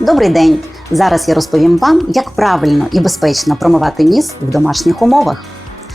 Добрий день! Зараз я розповім вам, як правильно і безпечно промивати ніс в домашніх умовах.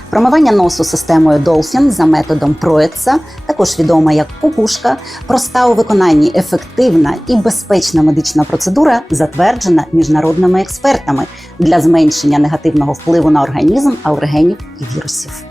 Промивання носу системою Dolphin за методом Проеца, також відома як кукушка, проста у виконанні ефективна і безпечна медична процедура, затверджена міжнародними експертами для зменшення негативного впливу на організм алергенів і вірусів.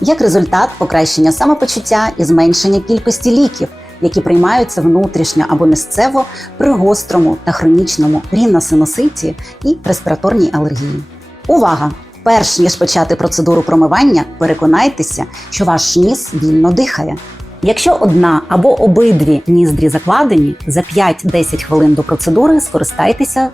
Як результат покращення самопочуття і зменшення кількості ліків, які приймаються внутрішньо або місцево при гострому та хронічному ріносиноситі і респіраторній алергії. Увага! Перш ніж почати процедуру промивання, переконайтеся, що ваш ніс вільно дихає. Якщо одна або обидві ніздрі закладені, за 5-10 хвилин до процедури скористайтеся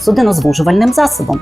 судинозвужувальним засобом.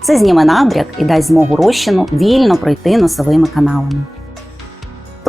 Це зніме набряк і дасть змогу розчину вільно пройти носовими каналами.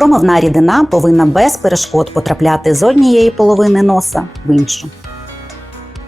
Промивна рідина повинна без перешкод потрапляти з однієї половини носа в іншу.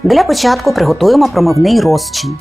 Для початку приготуємо промивний розчин.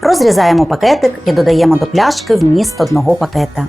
Розрізаємо пакетик і додаємо до пляшки вміст одного пакета.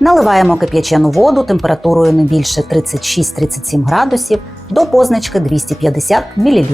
Наливаємо кип'ячену воду температурою не більше 36-37 градусів до позначки 250 мл.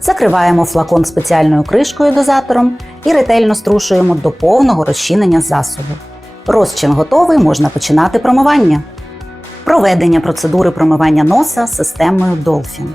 Закриваємо флакон спеціальною кришкою дозатором і ретельно струшуємо до повного розчинення засобу. Розчин готовий, можна починати промивання. Проведення процедури промивання носа системою Dolphin.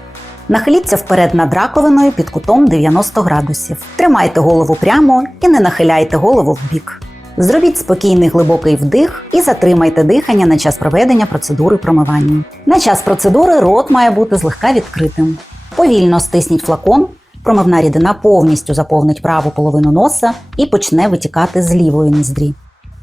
Нахиліться вперед над раковиною під кутом 90 градусів. Тримайте голову прямо і не нахиляйте голову вбік. Зробіть спокійний глибокий вдих і затримайте дихання на час проведення процедури промивання. На час процедури рот має бути злегка відкритим. Повільно стисніть флакон, промивна рідина повністю заповнить праву половину носа і почне витікати з лівої ніздрі.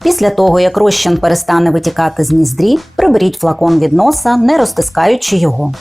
Після того, як розчин перестане витікати з ніздрі, приберіть флакон від носа, не розтискаючи його.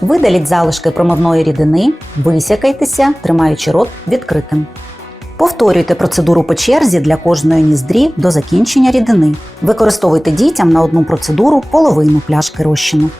Видаліть залишки промивної рідини, висякайтеся, тримаючи рот відкритим. Повторюйте процедуру по черзі для кожної ніздрі до закінчення рідини. Використовуйте дітям на одну процедуру половину пляшки розчину.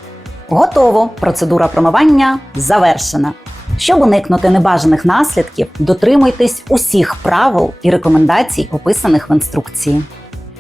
Готово! Процедура промивання завершена. Щоб уникнути небажаних наслідків, дотримуйтесь усіх правил і рекомендацій, описаних в інструкції.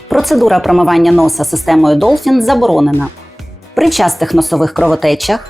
Процедура промивання носа системою Dolphin заборонена при частих носових кровотечах,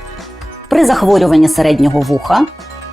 при захворюванні середнього вуха,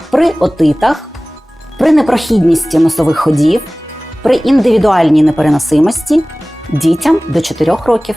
при отитах, при непрохідності носових ходів, при індивідуальній непереносимості дітям до 4 років.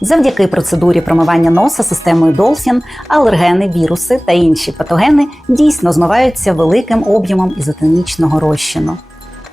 Завдяки процедурі промивання носа системою Dolphin алергени, віруси та інші патогени дійсно змиваються великим об'ємом ізотонічного розчину.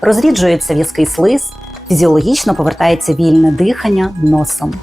Розріджується в'язкий слиз, фізіологічно повертається вільне дихання носом.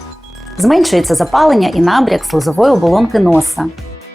Зменшується запалення і набряк слизової оболонки носа,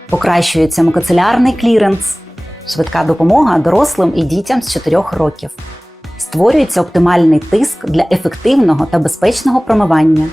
покращується мукоцелярний кліренс, швидка допомога дорослим і дітям з 4 років. Створюється оптимальний тиск для ефективного та безпечного промивання.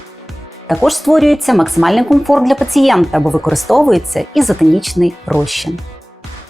Також створюється максимальний комфорт для пацієнта, бо використовується ізотонічний розчин.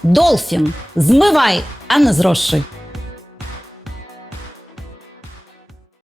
Долфін. Змивай, а не зрошуй.